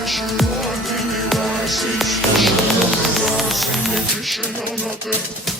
Yaşıyor. Ay getting under